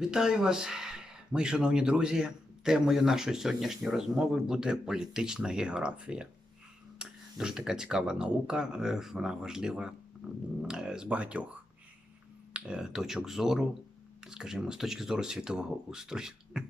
Вітаю вас, мої шановні друзі. Темою нашої сьогоднішньої розмови буде політична географія. Дуже така цікава наука, е, вона важлива е, з багатьох е, точок зору, скажімо, з точки зору світового устрою.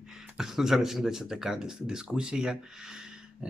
Зараз ведеться така дискусія,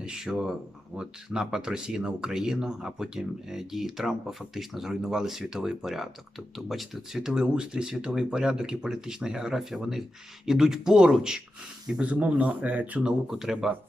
що от напад Росії на Україну, а потім е, дії Трампа фактично зруйнували світовий порядок. Тобто, бачите, світовий устрій, світовий порядок і політична географія вони йдуть поруч. І безумовно е, цю науку треба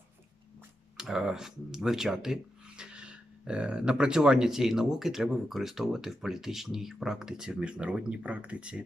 е, вивчати. Е, Напрацювання цієї науки треба використовувати в політичній практиці, в міжнародній практиці.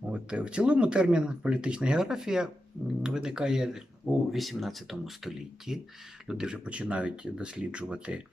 От, е, в цілому термін політична географія виникає у XVIII столітті. Люди вже починають досліджувати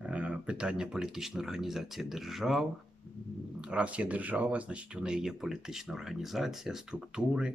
е, питання політичної організації держав. Раз є держава, значить у неї є політична організація, структури,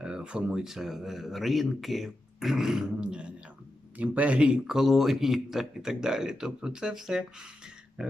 е, формуються е, ринки, імперії, колонії і так далі. Тобто це все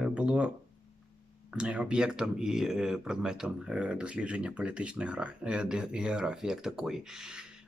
було об'єктом і предметом дослідження політичної географії як такої.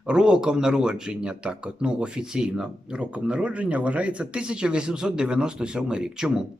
Роком народження, так от, ну офіційно, роком народження вважається 1897 рік. Чому?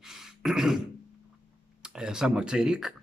Е, Саме в цей рік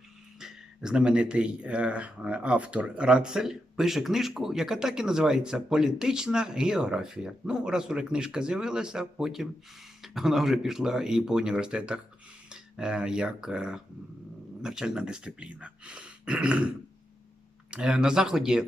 знаменитий е, автор Рацель пише книжку, яка так і називається Політична географія. Ну, раз уже книжка з'явилася, потім вона вже пішла і по університетах е, як навчальна дисципліна. Е, На Заході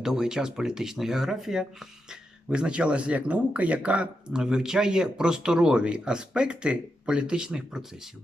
довгий час політична географія визначалася як наука, яка вивчає просторові аспекти політичних процесів.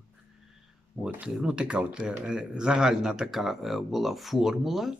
От, е, ну, така от е, загальна така була формула.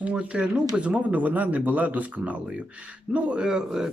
От, ну, безумовно, вона не була досконалою. Ну,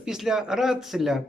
після Рацеля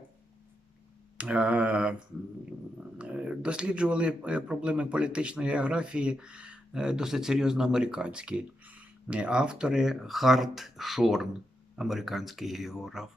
досліджували проблеми політичної географії досить серйозно американські автори. Харт Шорн, американський географ,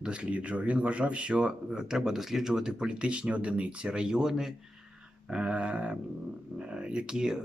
досліджував. Він вважав, що е, треба досліджувати політичні одиниці, райони, е, які е,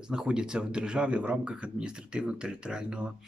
знаходяться в державі в рамках адміністративно-територіального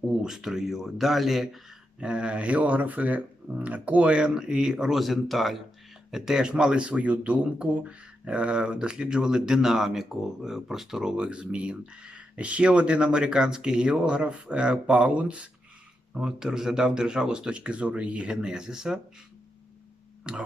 устрою. Далі е, географи Коен і Розенталь теж мали свою думку, е, досліджували динаміку е, просторових змін. Ще один американський географ е, Паунс от, розглядав державу з точки зору її генезиса,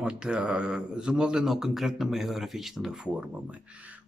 от, е, зумовлено конкретними географічними формами.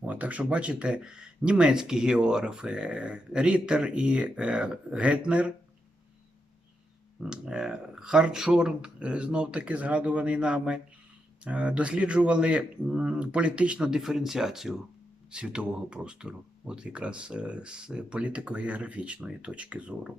От, так що бачите, німецькі географи е, Ріттер і Гетнер, Хартшорн, е, знов таки згадуваний нами, досліджували політичну диференціацію світового простору, от якраз е, з політико-географічної точки зору.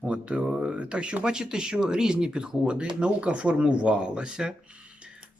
От, е, так що бачите, що різні підходи, наука формувалася.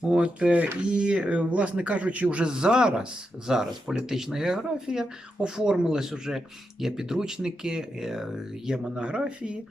От, е, і, власне кажучи, вже зараз, зараз політична географія оформилась уже, є підручники, є монографії.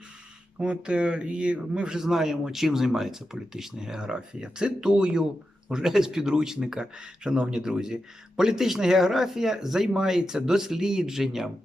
От, і ми вже знаємо, чим займається політична географія. Цитую вже з підручника, шановні друзі. Політична географія займається дослідженням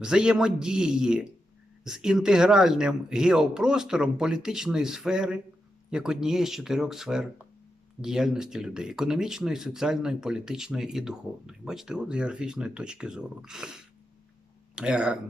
взаємодії з інтегральним геопростором політичної сфери як однієї з чотирьох сфер діяльності людей: економічної, соціальної, політичної і духовної. Бачите, от з географічної точки зору. Е,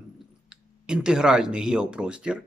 інтегральний геопростір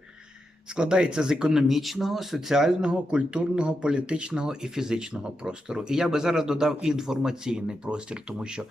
складається з економічного, соціального, культурного, політичного і фізичного простору. І я би зараз додав інформаційний простір, тому що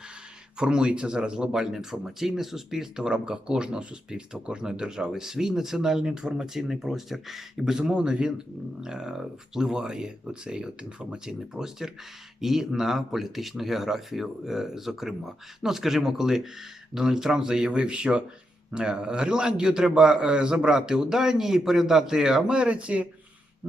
формується зараз глобальне інформаційне суспільство в рамках кожного суспільства, кожної держави свій національний інформаційний простір. І безумовно він е, впливає оцей от інформаційний простір і на політичну географію, е, зокрема. Ну, скажімо, коли Дональд Трамп заявив, що Гренландію треба е, забрати у Данії передати Америці.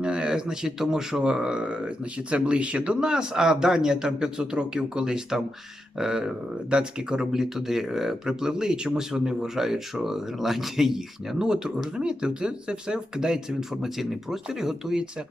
е, Значить, тому що е, значить, це ближче до нас, а Данія там 500 років колись там е, датські кораблі туди е, припливли, і чомусь вони вважають, що Гренландія їхня. Ну от розумієте, це, це все вкидається в інформаційний простір і готується,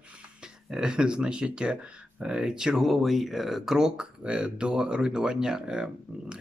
е, значить, е, е, черговий е, крок е, до руйнування е,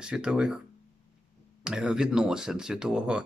світових е, відносин світового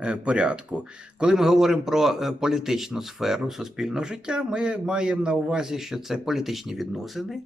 е, порядку. Коли ми говоримо про е, політичну сферу суспільного життя, ми маємо на увазі, що це політичні відносини,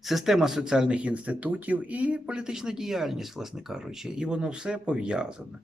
система соціальних інститутів і політична діяльність, власне кажучи, і воно все пов'язане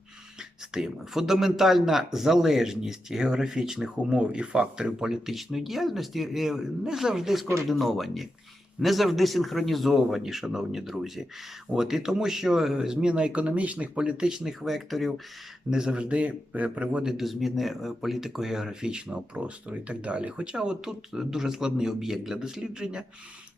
з тим. Фундаментальна залежність географічних умов і факторів політичної діяльності е, не завжди скоординовані. Не завжди синхронізовані, шановні друзі. От, і тому, що зміна економічних, політичних векторів не завжди е, приводить до зміни е, політико-географічного простору і так далі. Хоча от тут дуже складний об'єкт для дослідження.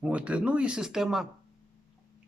От, ну і система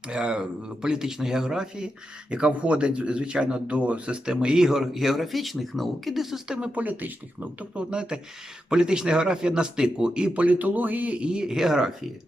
е, політичної географії, яка входить, звичайно, до системи ігор географічних наук і до системи політичних наук. Тобто, знаєте, політична географія на стику і політології, і географії.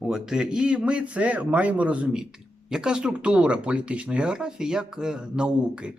От, е, і ми це маємо розуміти. Яка структура політичної географії як е, науки?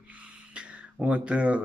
От, е,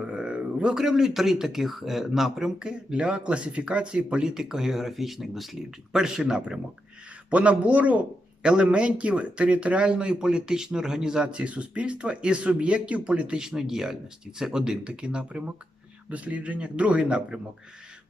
виокремлюють три таких напрямки для класифікації політико-географічних досліджень. Перший напрямок по набору елементів територіальної політичної організації суспільства і суб'єктів політичної діяльності. Це один такий напрямок дослідження. Другий напрямок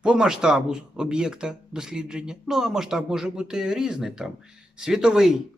по масштабу об'єкта дослідження. Ну, а масштаб може бути різний там. Світовий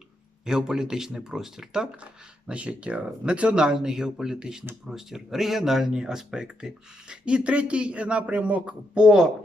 геополітичний простір, так? Значить, е, національний геополітичний простір, регіональні аспекти. І третій напрямок по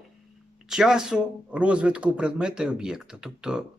часу розвитку предмета і об'єкта, тобто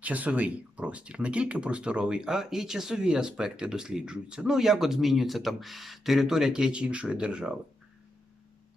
часовий простір, не тільки просторовий, а і часові аспекти досліджуються. Ну, як от змінюється там територія тієї чи іншої держави.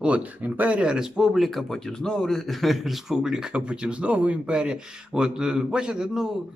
От імперія, республіка, потім знову республіка, потім знову імперія. От, е, бачите, ну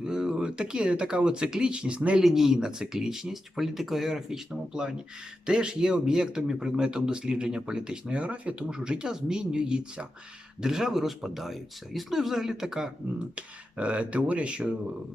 е, такі, така от циклічність, нелінійна циклічність в політико-географічному плані, теж є об'єктом і предметом дослідження політичної географії, тому що життя змінюється, держави розпадаються. Існує взагалі така е, теорія, що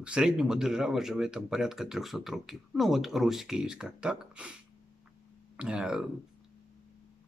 в середньому держава живе там порядка 300 років. Ну, от Русь Київська, так?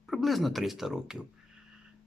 Приблизно 300 років.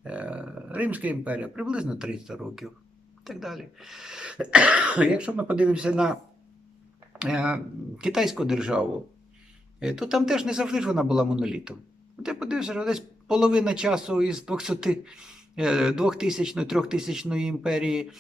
Е, Римська імперія приблизно 300 років. І так далі. Якщо ми подивимося на е, китайську державу, е, то там теж не завжди ж вона була монолітом. Ти подивишся, що десь половина часу із 200, е, 2000-3000 імперії,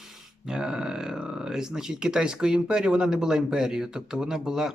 значить, Китайської імперії, вона не була імперією, тобто вона була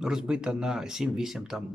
розбита на 7-8 там.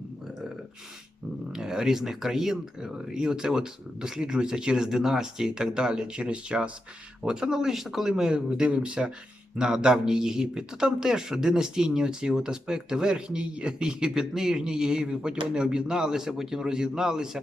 Е, різних країн, е, і оце от досліджується через династії і так далі, через час. От аналогічно, коли ми дивимося на давній Єгипет, то там теж династійні оці от аспекти, верхній Єгипет, нижній Єгипет, потім вони об'єдналися, потім роз'єдналися,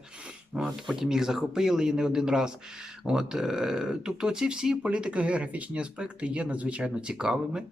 от, потім їх захопили і не один раз. От, е, тобто ці всі політико-географічні аспекти є надзвичайно цікавими.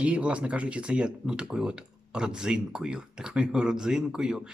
І, власне кажучи, це є ну, такою от родзинкою, такою родзинкою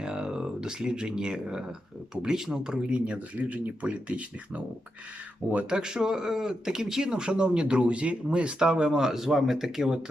е, дослідженні е, публічного управління, дослідженні політичних наук. От, так що е, таким чином, шановні друзі, ми ставимо з вами таке от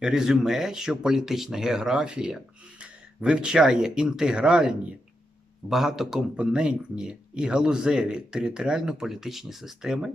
резюме, що політична географія вивчає інтегральні, багатокомпонентні і галузеві територіально-політичні системи.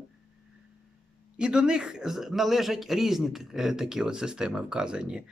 І до них належать різні такі от системи вказані,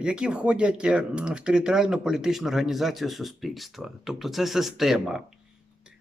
які входять е, в територіальну політичну організацію суспільства. Тобто це система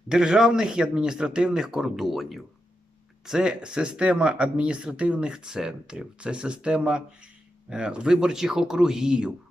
державних і адміністративних кордонів, це система адміністративних центрів, це система е, виборчих округів.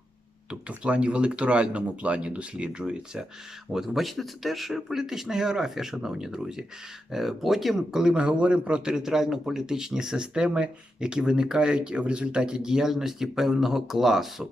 Тобто в плані в електоральному плані досліджується. От, ви бачите, це теж політична географія, шановні друзі. Е, Потім, коли ми говоримо про територіально-політичні системи, які виникають в результаті діяльності певного класу.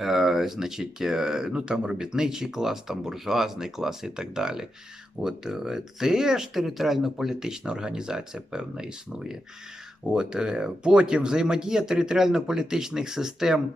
Е, Значить, е, ну там робітничий клас, там буржуазний клас і так далі. От, теж територіально-політична організація певна існує. От, потім взаємодія територіально-політичних систем,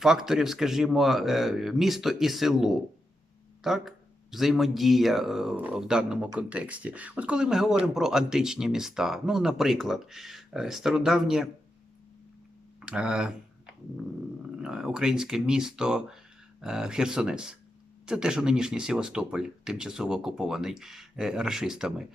факторів, скажімо, е, місто і село. Так? Взаємодія е, в даному контексті. От коли ми говоримо про античні міста, ну, наприклад, е, стародавнє е, українське місто е, Херсонес. Це те, що нинішній Севастополь, тимчасово окупований е, рашистами.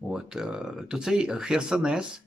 От, е, то цей Херсонес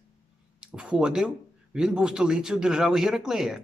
входив Він був столицею держави Гераклея.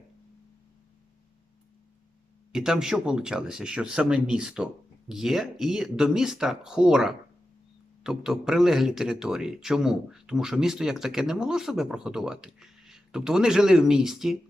І там що получалося? Що саме місто є, і до міста хора, тобто прилеглі території. Чому? Тому що місто як таке не могло себе проходувати. Тобто вони жили в місті,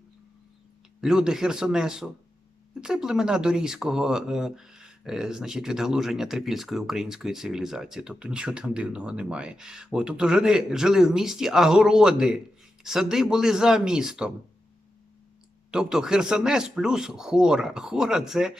люди Херсонесу, це племена дорійського, е, е, значить, відгалуження трипільської української цивілізації. Тобто нічого там дивного немає. От, тобто жили, жили в місті, а городи, сади були за містом. Тобто Херсонес плюс хора. Хора це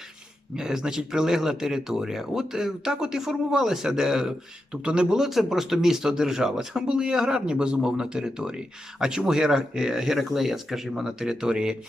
е, значить прилегла територія. От е, так от і формувалося, де, тобто не було це просто місто держава, там були і аграрні, безумовно, території. А чому е, Гераклея, скажімо, на території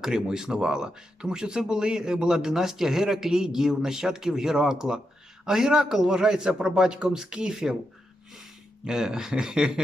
Криму існувала? Тому що це були, була династія Гераклідів, нащадків Геракла. А Геракл вважається прабатьком скіфів. Е,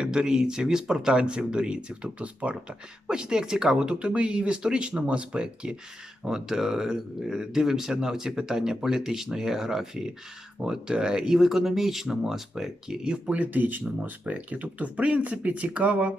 Дорійців і спартанців дорійців, тобто Спарта. Бачите, як цікаво. Тобто ми і в історичному аспекті от, е, дивимося на ці питання політичної географії, от, е, і в економічному аспекті, і в політичному аспекті. Тобто, в принципі, цікава.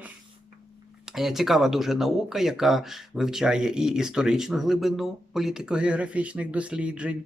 Цікава дуже наука, яка вивчає і історичну глибину політико-географічних досліджень,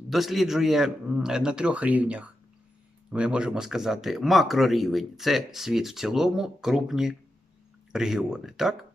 досліджує на трьох рівнях ми можемо сказати, макрорівень це світ в цілому, крупні регіони. Так?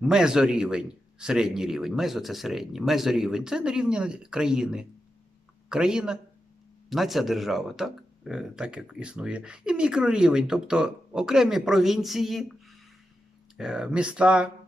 Мезорівень, середній рівень, мезо це середній, мезорівень це на рівні країни. Країна, нація держава, так? Е, так як існує. І мікрорівень, тобто окремі провінції, е, міста.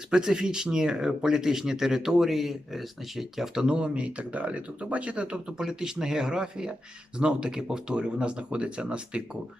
Специфічні е, політичні території, е, значить, автономії і так далі. Тобто, бачите, тобто політична географія, знов таки повторюю, вона знаходиться на стику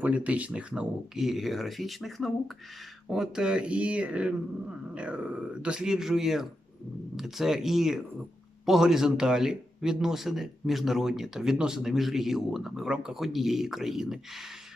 політичних наук і географічних наук. От, е, і ем, досліджує це і по горизонталі відносини міжнародні, там, відносини між регіонами в рамках однієї країни.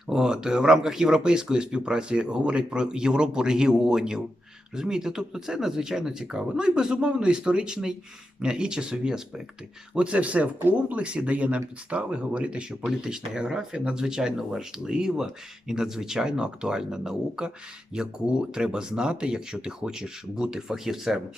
От, в рамках європейської співпраці говорять про Європу регіонів. Розумієте, тобто це надзвичайно цікаво. Ну і безумовно історичний е, і часові аспекти. Оце все в комплексі дає нам підстави говорити, що політична географія надзвичайно важлива і надзвичайно актуальна наука, яку треба знати, якщо ти хочеш бути фахівцем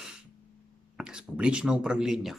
з публічного управління,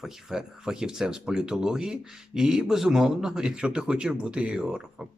фахівцем з політології, і безумовно, якщо ти хочеш бути географом.